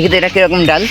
এটা কীরকম ডাল।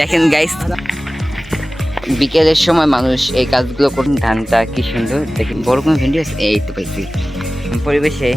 দেখেন গাইস বিকেলের সময় মানুষ এই কাজগুলো করুন। ধানটা কি সুন্দর। দেখেন বড় কোনো ভেন্ডি আছে, এই তো পাইছি। পরিবেশে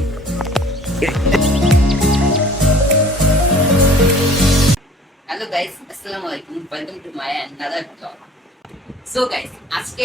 হ্যালো গাইস সো গাইস আজকে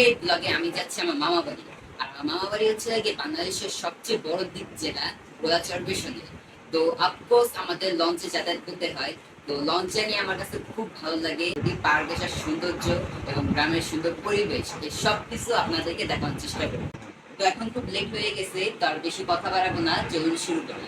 আমি যাচ্ছি আমার মামা বাড়ি আর মামা বাড়ি হচ্ছে বাংলাদেশের সবচেয়ে বড় দ্বীপ জেলা গোলাচর বেশনে তো অফকোর্স আমাদের লঞ্চে যাতায়াত করতে হয়, তো লঞ্চে নিয়ে আমার কাছে খুব ভালো লাগে। এই পার দেশের সৌন্দর্য এবং গ্রামের সুন্দর পরিবেশ, এই সব কিছু আপনাদেরকে দেখানোর চেষ্টা করব তো এখন খুব লেট হয়ে গেছে, তো আর বেশি কথা বাড়াবো না, চলুন শুরু করি।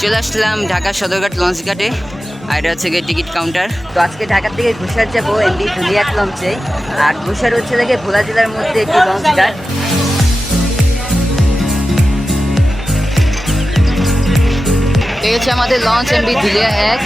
চলে আসলাম ঢাকা সদরঘাট লঞ্চ ঘাটে। আর এটা হচ্ছে গিয়ে টিকিট কাউন্টার। তো আজকে ঢাকা থেকে ঘুষার যাব এমবি ধুলিয়াক লঞ্চে আর ঘুষার হচ্ছে থেকে ভোলা জেলার মধ্যে একটি লঞ্চ ঘাট এই হচ্ছে আমাদের লঞ্চ এমবি ধুলিয়া এক।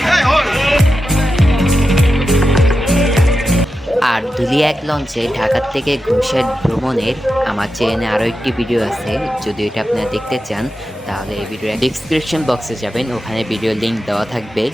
আর দুলিয়া এক লঞ্চে ঢাকার থেকে ঘুষের ভ্রমণের আমার চ্যানেলে আরও একটি ভিডিও আছে। যদি এটা আপনারা দেখতে চান তাহলে এই ভিডিওর ডিসক্রিপশন বক্সে যাবেন। ওখানে ভিডিও লিঙ্ক দেওয়া থাকবে।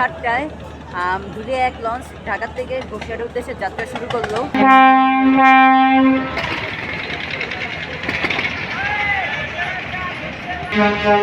সাতটায়। দুলিয়া এক লঞ্চ ঢাকা থেকে ঘোষের উদ্দেশ্যে যাত্রা শুরু করল। তো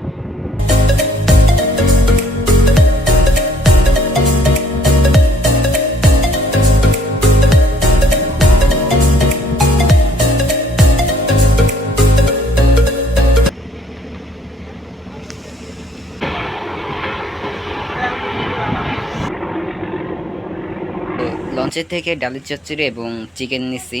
লঞ্চের থেকে ডালের চচ্চড়ি এবং চিকেন নিছি।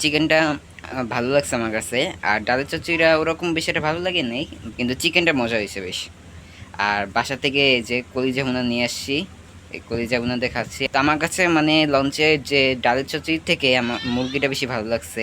চিকেনটা ভালো লাগছে আমার কাছে। আর ডালের চচ্চড়িটা ওরকম বেশি একটা ভালো লাগে নাই, কিন্তু চিকেনটা মজা হয়েছে বেশ। আর বাসা থেকে যে কলিজা ভুনা নিয়ে আসছি, এই কলিজা দিয়ে তো আমার কাছে মানে লঞ্চের যে ডালের চচ্চড়ির থেকে আমার মুরগিটা বেশি ভালো লাগছে।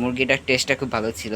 মুরগিটার টেস্টটা খুব ভালো ছিল।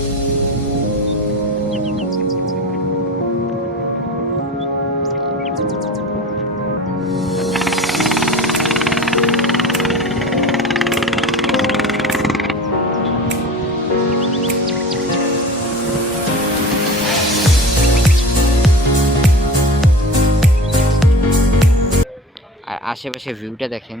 আশেপাশে ভিউটা দেখেন,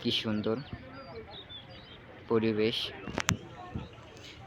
কি সুন্দর পরিবেশ।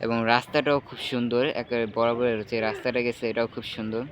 এবং রাস্তাটাও খুব সুন্দর, একেবারে বরাবর রয়েছে রাস্তাটা গেছে, এটাও খুব সুন্দর।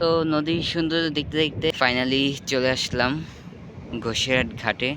তো নদীর সৌন্দর্য দেখতে দেখতে ফাইনালি চলে আসলাম ঘোষেরহাট ঘাটে।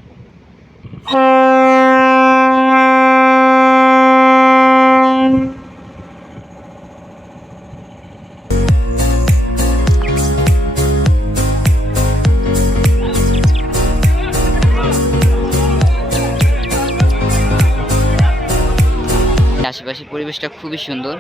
পরিবেশটা খুবই সুন্দর।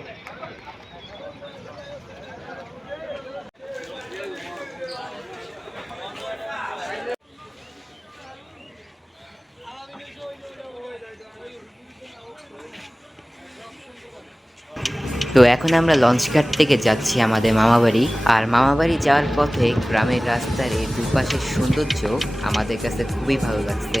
তো এখন আমরা লঞ্চঘাট থেকে যাচ্ছি আমাদের মামাবাড়ি। আর মামাবাড়ি যাওয়ার পথে গ্রামের রাস্তার এই দুপাশের সৌন্দর্য আমাদের কাছে খুবই ভালো লাগছে।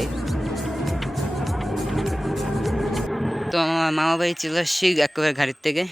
তো আমার মামাবাড়ি চলে আসছি একেবারে গাড়ির থেকে।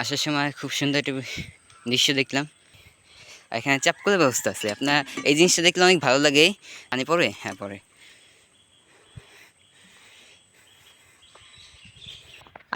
আসার সময় খুব সুন্দর একটা দৃশ্য দেখলাম। আর এখানে চাপ করে ব্যবস্থা আছে। আপনার এই জিনিসটা দেখলে অনেক ভালো লাগে। পানি পড়ে হ্যাঁ পরে।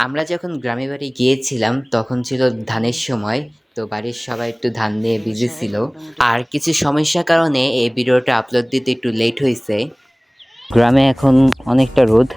আমরা যখন গ্রামে বাড়ি গিয়েছিলাম তখন ছিল ধানের সময়। তো বাড়ির সবাই একটু ধান নিয়ে বিজি ছিল। আর কিছু সমস্যার কারণে এই ভিডিওটা আপলোড দিতে একটু লেট হয়েছে। গ্রামে এখন অনেকটা রোদ।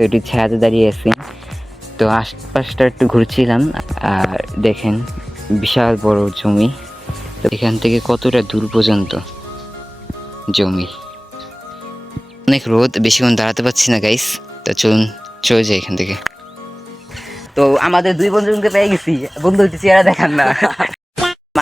তো একটু ছায়াতে দাঁড়িয়ে আছি। তো আশপাশটা একটু ঘুরছিলাম, আর দেখেন বিশাল বড় জমি। তো এখান থেকে কতটা দূর পর্যন্ত জমি? অনেক রোদ, বেশিক্ষণ দাঁড়াতে পারছি না গাইস তো চলুন, চলে যাই এখান থেকে। তো আমাদের দুই বন্ধুকে পেয়ে গেছি। বন্ধু হচ্ছে চেহারা দেখান না।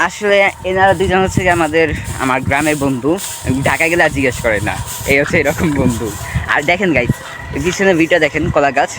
আসলে এনারা দুজন হচ্ছে আমাদের, আমার গ্রামের বন্ধু। ঢাকা গেলে আর জিজ্ঞেস করে না। এই হচ্ছে এরকম বন্ধু। আর দেখেন গাইস এই পিছনে ভিটা দেখেন কলা গাছ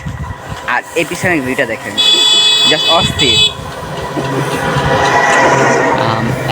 আর এই পিছনে ভিটা দেখেন। জাস্ট অস্থির।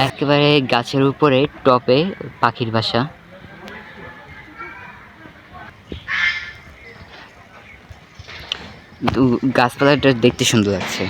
একেবারে গাছের উপরে টপে পাখির বাসা। গাছপালাটা দেখতে সুন্দর লাগছে।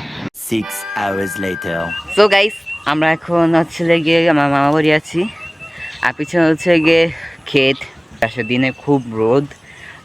Six hours later. So guys আমরা এখন হচ্ছে গিয়ে আমার মামা বাড়ি আছি। আর পিছনে হচ্ছে গিয়ে ক্ষেত। আসলে দিনে খুব রোদ।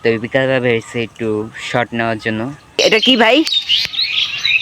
তো বিকালভাবে হয়েছে একটু শর্ট নেওয়ার জন্য। এটা কি ভাই?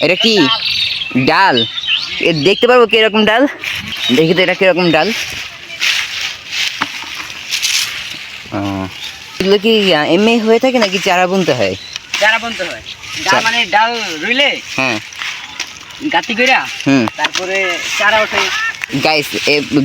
এটা কি? ডাল? দেখতে পারব কীরকম ডাল? দেখি তো এটা কীরকম ডাল। এগুলো কি এমনি হয়ে থাকে নাকি চারা বুনতে হয়? চারা বুনতে হয়। ডাল মানে ডাল রুইলে হ্যাঁ। গাতি কইরা তারপরে চারা ওঠে। গাইস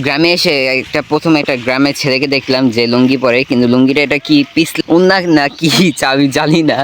গ্রামে এসে একটা প্রথমে একটা গ্রামের ছেলেকে দেখলাম যে লুঙ্গি পরে কিন্তু লুঙ্গিটা এটা কি পিস উন্না না কি আমি জানি না।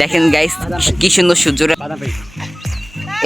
দেখেন গাইস কি সুন্দর সূর্যটা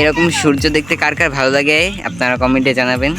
এরকম সূর্য দেখতে কার কার ভালো লাগে আপনারা কমেন্টে জানাবেন।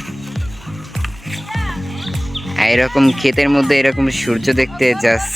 আর এরকম ক্ষেতের মধ্যে এরকম সূর্য দেখতে জাস্ট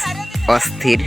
অস্থির।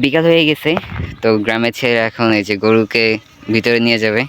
বিকাল হয়ে গেছে তো গ্রামের ছেলে এখন এই যে গরুকে ভিতরে নিয়ে যাবে।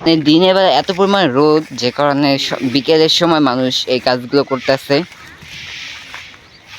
মানে দিনের বেলা এত পরিমাণ রোদ যে কারণে বিকেলের সময় মানুষ এই কাজগুলো করতেছে।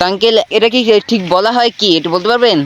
আঙ্কেল এটা কি ঠিক বলা হয় কি? একটু বলতে পারবেন?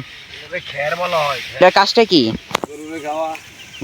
খের বলা হয় এটার কাজটা কি? খাওয়া।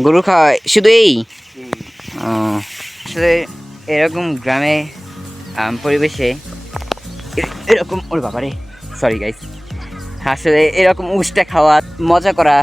গরু খাওয়ায়? শুধু এই? আসলে এরকম গ্রামে পরিবেশে এরকম ওর বাবারে সরি গাইস আসলে এরকম উষ্টা খাওয়া মজা করা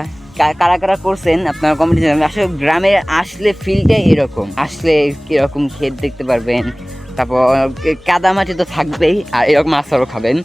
কারা কারা করছেন আপনারা কমেন্টে জানাবেন। আসলে গ্রামে আসলে ফিলটাই এরকম। আসলে এরকম ক্ষেত দেখতে পারবেন তারপর কাদা মাটি তো থাকবেই আর এরকম আচারও খাবেন।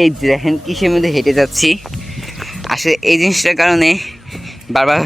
এই দেখেন কিসের মধ্যে হেঁটে যাচ্ছি। আসলে এই জিনিসটার কারণে বারবার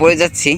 পড়ে যাচ্ছি।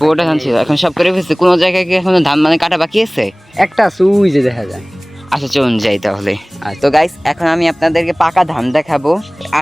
পুরোটা ধান ছিল। এখন সব করে ফেলছে। কোনো জায়গায় কি এখনও ধান মানে কাটা বাকি আছে? একটা সুই যে দেখা যায়। আচ্ছা চলুন যাই তাহলে। আর তো গাইস এখন আমি আপনাদেরকে পাকা ধান দেখাবো।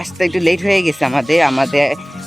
আসতে একটু লেট হয়ে গেছে আমাদের। আমাদের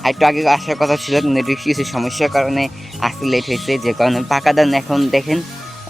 একটু আগে আসার কথা ছিল কিন্তু কিছু সমস্যার কারণে আসতে লেট হয়েছে। যে কারণে পাকা ধান এখন দেখেন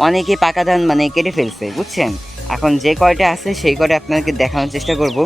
অনেকে পাকা ধান মানে কেটে ফেলছে বুঝছেন? এখন যে কয়টা আছে সেই কয়টা আপনাদেরকে দেখানোর চেষ্টা করব।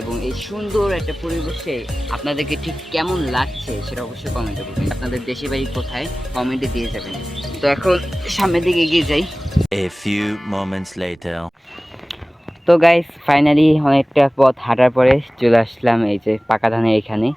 এবং এই সুন্দর একটা পরিবেশে আপনাদেরকে ঠিক কেমন লাগছে সেটা অবশ্যই কমেন্টে বলবেন। আপনাদের দেশে বাড়ি কোথায়? কমেন্টে দিয়ে যাবেন। তো এখন সামনের দিকে এগিয়ে যাই। A few moments later. তো গাইস ফাইনালি অনেকটা পথ হাঁটার পরে চলে আসলাম এই যে পাকা ধানের এখানে।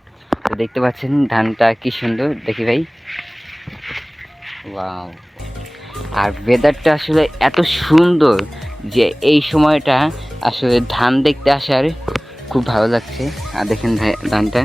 তো দেখতে পাচ্ছেন ধানটা কি সুন্দর দেখি ভাই। ওয়াও আর ওয়েদারটা আসলে এত সুন্দর যে এই সময়টা আসলে ধান দেখতে আসার খুব ভালো লাগছে। আর দেখেন ধানটা।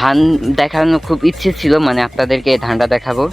ধান দেখানো খুব ইচ্ছে ছিল মানে আপনাদেরকে ধানটা দেখাবো।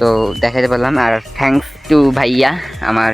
তো দেখাতে পারলাম। আর থ্যাঙ্কস টু ভাইয়া আমার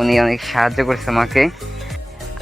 উনি অনেক সাহায্য করেছে আমাকে।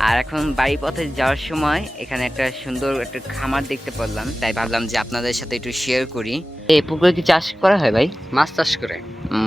আর এখন বাড়ি পথে যাওয়ার সময় এখানে একটা সুন্দর একটা খামার দেখতে পারলাম। তাই ভাবলাম যে আপনাদের সাথে একটু শেয়ার করি। এই পুকুরে কি চাষ করা হয় ভাই? মাছ চাষ করে।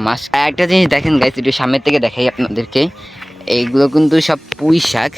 মাছ আর একটা জিনিস দেখেন গাইস একটু সামনের থেকে দেখাই আপনাদেরকে। এইগুলো কিন্তু সব পুঁই শাক।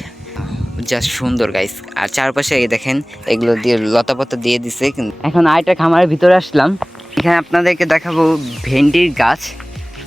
জাস্ট সুন্দর গাইস আর চারপাশে দেখেন এগুলো দিয়ে লতা পাতা দিয়ে দিছে এখন আরেকটা খামারের ভিতরে আসলাম। এখানে আপনাদেরকে দেখাবো ভেন্ডির গাছ।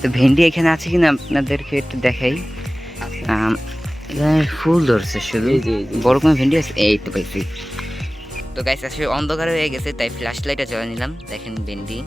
তো ভেন্ডি এখানে আছে কিনা আপনাদেরকে একটু দেখাই। ফুল ধরছে শুধু। বড় কোনো ভেন্ডি আছে? এই তো পাইছি। তো গাইস আসলে অন্ধকার হয়ে গেছে তাই ফ্ল্যাশ লাইটটা জ্বালা নিলাম। দেখেন ভেন্ডি।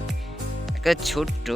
একটা ছোট্ট।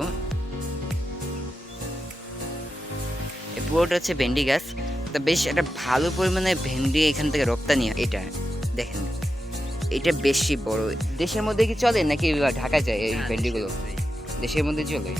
পুরোটা হচ্ছে ভেন্ডি গাছ। তো বেশ একটা ভালো পরিমাণে ভেন্ডি এখান থেকে রপ্তানি হয়। এটা দেখেন। এটা বেশি বড়। দেশের মধ্যে কি চলে নাকি ঢাকা যায় এই ভেন্ডিগুলো? দেশের মধ্যে চলে।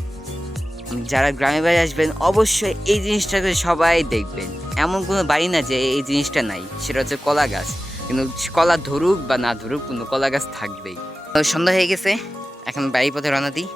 যারা গ্রামে বাড়ি আসবেন অবশ্যই এই জিনিসটাকে সবাই দেখবেন। এমন কোনো বাড়ি না যে এই জিনিসটা নাই। সেটা হচ্ছে কলা গাছ। কিন্তু কলা ধরুক বা না ধরুক কিন্তু কলা গাছ থাকবেই। সন্ধ্যা হয়ে গেছে। এখন বাড়ি পথে রওনা দিই।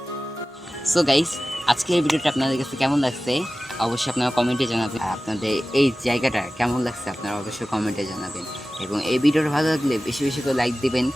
সো গাইস আজকে এই ভিডিওটা আপনাদের কাছে কেমন লাগছে? অবশ্যই আপনারা কমেন্টে জানাবেন। আর আপনাদের এই জায়গাটা কেমন লাগছে আপনারা অবশ্যই কমেন্টে জানাবেন। এবং এই ভিডিওটা ভালো লাগলে বেশি বেশি করে লাইক দিবেন।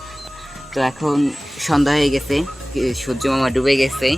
তো এখন সন্ধ্যা হয়ে গেছে সূর্য মামা ডুবে গেছে।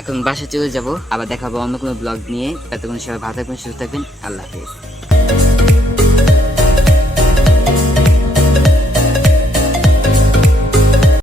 এখন বাসা চলে যাব। আবার দেখাবো অন্য কোনো ব্লগ নিয়ে। ততক্ষণ সবাই ভালো থাকবেন, সুস্থ থাকবেন। আল্লাহ হাফেজ।